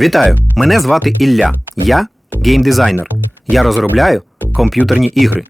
Вітаю! Мене звати Ілля. Я геймдизайнер. Я розробляю комп'ютерні ігри.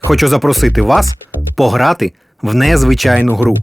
Хочу запросити вас пограти в незвичайну гру.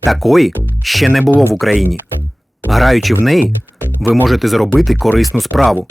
Такої ще не було в Україні. Граючи в неї, ви можете зробити корисну справу.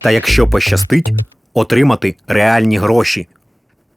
Та якщо пощастить, отримати реальні гроші.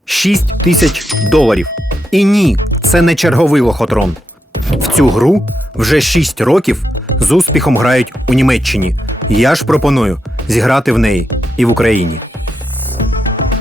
6 тисяч доларів. І ні, це не черговий лохотрон. В цю гру вже 6 років з успіхом грають у Німеччині. Я ж пропоную зіграти в неї і в Україні.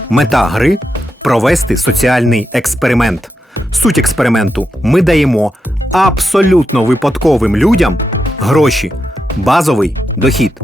Мета гри провести соціальний експеримент. Суть експерименту ми даємо абсолютно випадковим людям гроші, базовий дохід.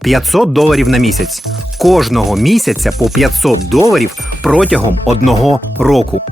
500 доларів на місяць. Кожного місяця по 500 доларів протягом одного року.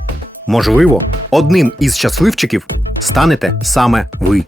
Можливо, одним із щасливчиків станете саме ви.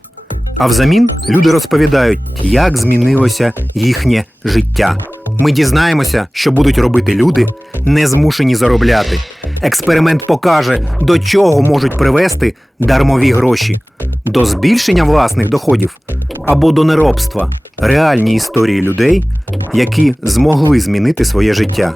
А взамін люди розповідають, як змінилося їхнє життя. Ми дізнаємося, що будуть робити люди, не змушені заробляти. Експеримент покаже, до чого можуть привести дармові гроші: до збільшення власних доходів або до неробства. Реальні історії людей, які змогли змінити своє життя.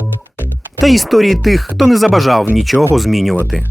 Та історії тих, хто не забажав нічого змінювати.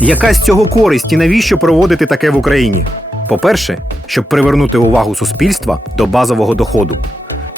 Яка з цього користь і навіщо проводити таке в Україні? По-перше, щоб привернути увагу суспільства до базового доходу.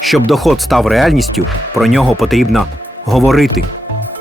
Щоб доход став реальністю, про нього потрібно говорити.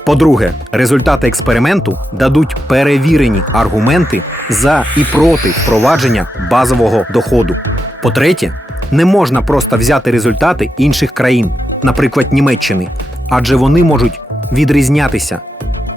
По-друге, результати експерименту дадуть перевірені аргументи за і проти впровадження базового доходу. По-третє, не можна просто взяти результати інших країн, наприклад, Німеччини, адже вони можуть відрізнятися.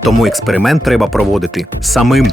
Тому експеримент треба проводити самим.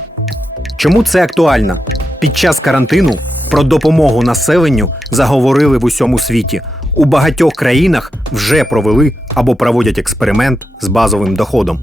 Чому це актуально? Під час карантину про допомогу населенню заговорили в усьому світі. У багатьох країнах вже провели або проводять експеримент з базовим доходом.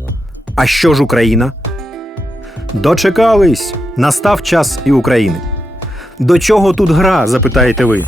А що ж Україна? Дочекались! Настав час і України. До чого тут гра? запитаєте ви.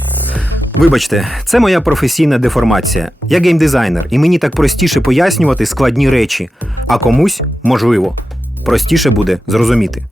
Вибачте, це моя професійна деформація. Я геймдизайнер, і мені так простіше пояснювати складні речі, а комусь, можливо, простіше буде зрозуміти.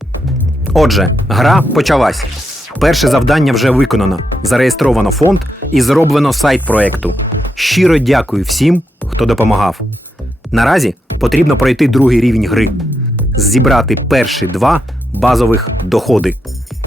Отже, гра почалась. Перше завдання вже виконано. Зареєстровано фонд і зроблено сайт проекту. Щиро дякую всім, хто допомагав. Наразі потрібно пройти другий рівень гри, зібрати перші два базових доходи.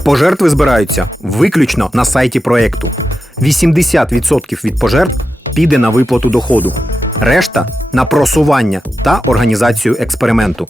Пожертви збираються виключно на сайті проекту. 80% від пожертв піде на виплату доходу, решта на просування та організацію експерименту.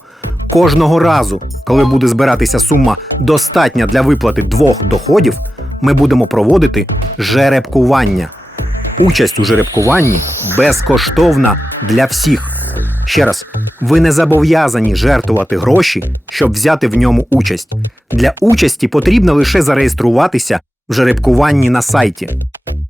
Кожного разу, коли буде збиратися сума достатня для виплати двох доходів, ми будемо проводити жеребкування. Участь у жеребкуванні безкоштовна для всіх. Ще раз, ви не зобов'язані жертвувати гроші, щоб взяти в ньому участь. Для участі потрібно лише зареєструватися в жеребкуванні на сайті.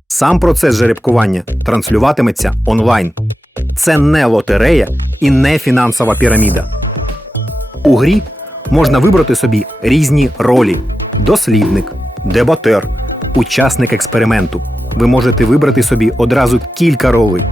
Сам процес жеребкування транслюватиметься онлайн. Це не лотерея і не фінансова піраміда. У грі можна вибрати собі різні ролі: дослідник, дебатер, учасник експерименту. Ви можете вибрати собі одразу кілька ролей.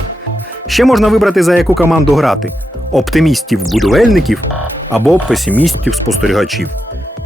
Ще можна вибрати за яку команду грати: оптимістів-будівельників або песимістів-спостерігачів.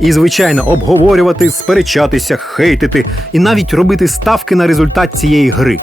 І, звичайно, обговорювати, сперечатися, хейтити і навіть робити ставки на результат цієї гри.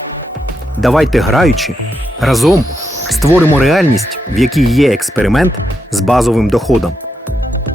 Давайте граючи, разом створимо реальність, в якій є експеримент з базовим доходом.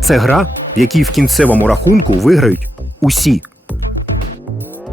Це гра, в якій в кінцевому рахунку виграють усі.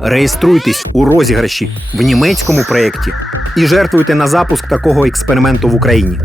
Реєструйтесь у розіграші в німецькому проєкті і жертвуйте на запуск такого експерименту в Україні.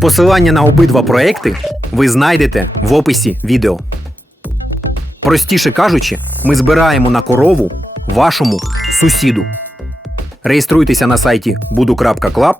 Посилання на обидва проекти ви знайдете в описі відео. Простіше кажучи, ми збираємо на корову вашому сусіду. Реєструйтеся на сайті budu.club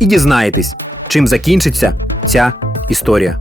і дізнаєтесь, чим закінчиться ця історія.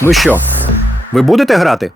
Ну що, ви будете грати?